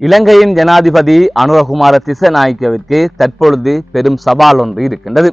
இலங்கையின் ஜனாதிபதி அனுரகுமார திசநாயக்கவிற்கு தற்பொழுது பெரும் சவால் ஒன்று இருக்கின்றது.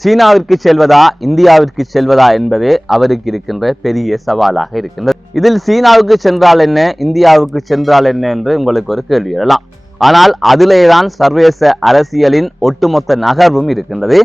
சீனாவிற்கு செல்வதா இந்தியாவிற்கு செல்வதா என்பதே அவருக்கு இருக்கின்ற பெரிய சவாலாக இருக்கின்றது. இதில் சீனாவுக்கு சென்றால் என்ன இந்தியாவுக்கு சென்றால் என்ன என்று உங்களுக்கு ஒரு கேள்வி எழலாம். ஆனால் அதிலேதான் சர்வதேச அரசியலின் ஒட்டுமொத்த நகர்வும் இருக்கின்றது.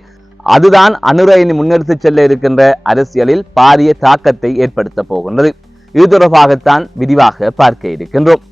அதுதான் அனுரையினை முன்னெடுத்து செல்ல இருக்கின்ற அரசியலில் பாரிய தாக்கத்தை ஏற்படுத்த போகின்றது. இது தொடர்பாகத்தான் விரிவாக பார்க்க இருக்கின்றோம்.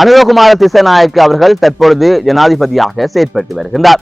அனுரகுமார திசநாயக்க அவர்கள் தற்பொழுது ஜனாதிபதியாக செயற்பட்டு வருகின்றார்.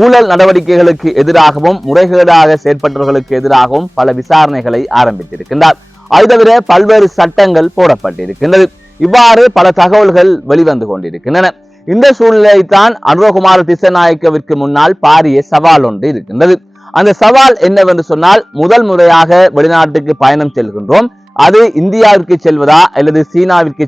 ஊழல் நடவடிக்கைகளுக்கு எதிராகவும் முறைகேடாக செயற்பட்டவர்களுக்கு எதிராகவும் பல விசாரணைகளை ஆரம்பித்திருக்கின்றார். அது தவிர பல்வேறு சட்டங்கள் போடப்பட்டிருக்கின்றது. இவ்வாறு பல தகவல்கள் வெளிவந்து கொண்டிருக்கின்றன. இந்த சூழ்நிலை தான் அனுரகுமார திசநாயக்கவிற்கு முன்னால் பாரிய சவால் ஒன்று இருக்கின்றது. அந்த சவால் என்னவென்று சொன்னால் முதல் முறையாக வெளிநாட்டுக்கு பயணம் செல்கின்றோம். அது இந்தியாவிற்கு செல்வதா அல்லது சீனாவிற்கு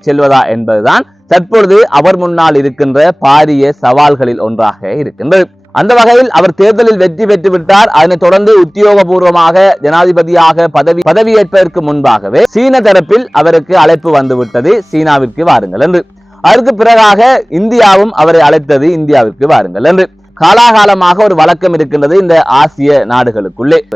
செல்வதா என்பதுதான் தற்பொழுது அவர் முன்னால் இருக்கின்ற பாரிய சவால்களில் ஒன்றாக இருக்கின்றது. அந்த வகையில் அவர் தேர்தலில் வெற்றி பெற்று விட்டார். அதனைத் தொடர்ந்து உத்தியோகபூர்வமாக ஜனாதிபதியாக பதவி பதவியேற்பதற்கு முன்பாகவே சீன தரப்பில் அவருக்கு அழைப்பு வந்துவிட்டது. சீனாவிற்கு வாருங்கள் என்று. அதற்கு பிறகாக இந்தியாவும் அவரை அழைத்தது இந்தியாவிற்கு வாருங்கள் என்று. காலாகாலமாக ஒரு வழக்கம் இருக்கின்றது இந்த ஆசிய நாடுகளுக்குள்ளே.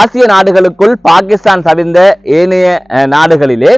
ஆசிய நாடுகளுக்குள் பாகிஸ்தான் தவிர்ந்த ஏனைய நாடுகளிலே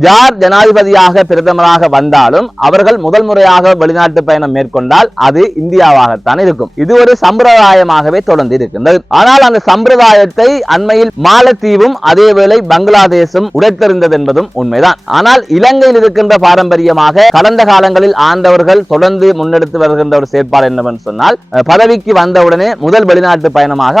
யார் ஜனாதிபதியாக பிரதமராக வந்தாலும் அவர்கள் முதல் முறையாக வெளிநாட்டு பயணம் மேற்கொண்டால் அது இந்தியாவாகத்தான் இருக்கும். இது ஒரு சம்பிரதாயமாகவே தொடர்ந்து இருக்கின்றது ஆனால் அந்த சம்பிரதாயத்தை அண்மையில் மாலத்தீவும் அதேவேளை பங்களாதேஷும் உடைத்தறிந்தது என்பதும் உண்மைதான். ஆனால் இலங்கையில் இருக்கின்ற பாரம்பரியமாக கடந்த காலங்களில் ஆண்டவர்கள் தொடர்ந்து முன்னெடுத்து வருகின்ற ஒரு செயற்பாடு என்னவென்று சொன்னால் பதவிக்கு வந்தவுடனே முதல் வெளிநாட்டு பயணமாக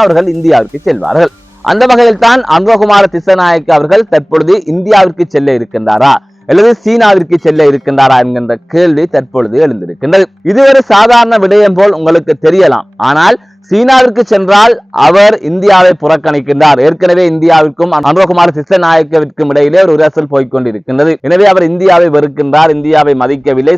அவர்கள் இந்தியாவிற்கு செல்வார்கள். அந்த வகையில் தான் அன்பகுமார திசநாயக்க அவர்கள் தற்பொழுது இந்தியாவிற்கு செல்ல இருக்கின்றாரா? அல்லது சீனாவிற்கு செல்ல இருக்கின்றாரா என்கின்ற கேள்வி தற்பொழுது எழுந்திருக்கின்றது. இது ஒரு சாதாரண விடயம் போல் உங்களுக்கு தெரியலாம். ஆனால் சீனாவிற்கு சென்றால் அவர் இந்தியாவை புறக்கணிக்கின்றார். ஏற்கனவே இந்தியாவிற்கும் அன்பகுமார் திசநாயக்கவிற்கும் இடையிலே ஒரு உரசல் போய்க்கொண்டிருக்கின்றது. எனவே அவர் இந்தியாவை வெறுக்கின்றார் இந்தியாவை மதிக்கவில்லை.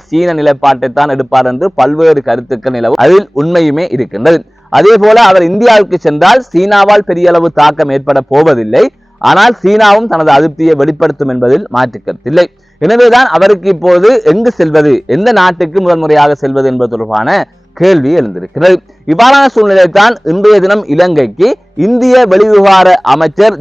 சீன நிலைப்பாட்டை தான் எடுப்பார் என்று பல்வேறு கருத்துக்கள் நிலவும். அதில் உண்மையுமே இருக்கின்றது. அதே போல அவர் இந்தியாவுக்கு சென்றால் சீனாவால் பெரிய அளவு தாக்கம் ஏற்பட போவதில்லை. ஆனால் சீனாவும் தனது அதிருப்தியை வெளிப்படுத்தும் என்பதில் மாற்றுக்கருத்தில்லை. எனவேதான் அவருக்கு இப்போது எங்கு செல்வது எந்த நாட்டுக்கு முதன்முறையாக செல்வது என்பது தொடர்பான கேள்வி எழுந்திருக்கிறது. இவ்வாறான சூழ்நிலை தான் இன்றைய தினம் இலங்கைக்கு இந்திய வெளிவிவகார அமைச்சர்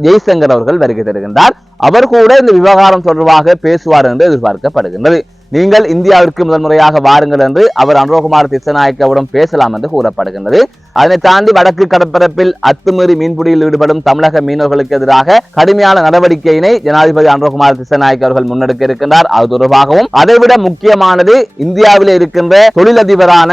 ஜெய்சங்கர் அவர்கள் வருகை தருகின்றார். அவர் கூட இந்த விவகாரம் தொடர்பாக பேசுவார் என்று எதிர்பார்க்கப்படுகின்றது. நீங்கள் இந்தியாவிற்கு முதன்முறையாக வாருங்கள் என்று அவர் அனுரகுமார் திசநாயக்கவுடன் பேசலாம் என்று கூறப்படுகின்றது. அதனை தாண்டி வடக்கு கடற்பரப்பில் அத்துமீறி மீன்பிடியில் ஈடுபடும் தமிழக மீனவர்களுக்கு எதிராக கடுமையான நடவடிக்கையினை ஜனாதிபதி அனுரகுமார் திசநாயக் அவர்கள் முன்னெடுக்க இருக்கின்றார். அது தொடர்பாகவும் அதைவிட முக்கியமானது இந்தியாவில் இருக்கின்ற தொழிலதிபரான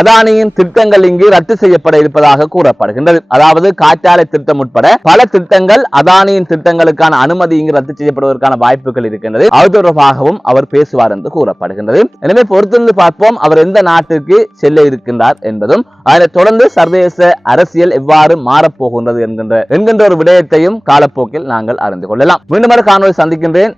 அதானியின் திட்டங்கள் இங்கு ரத்து செய்யப்பட இருப்பதாக கூறப்படுகின்றது. அதாவது காற்றாலை திட்டம் உட்பட பல திட்டங்கள் அதானியின் திட்டங்களுக்கான அனுமதி இங்கு ரத்து செய்யப்படுவதற்கான வாய்ப்புகள் இருக்கின்றது. அது தொடர்பாகவும் அவர் பேசுவார் என்று கூறப்படுகின்றது. எனவே பொறுத்திருந்து பார்ப்போம் அவர் எந்த நாட்டிற்கு செல்ல இருக்கின்றார் என்பதும். அதனைத் தொடர்ந்து சர்வதேச அரசியல் எவ்வாறு மாறப்போகின்றது என்கின்ற என்கின்ற ஒரு விடயத்தையும் காலப்போக்கில் நாங்கள் அறிந்து கொள்ளலாம். மீண்டும் ஒரு காணொலி சந்திக்கின்றேன்.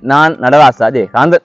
நான் நடராசா ஜெயகாந்தன்.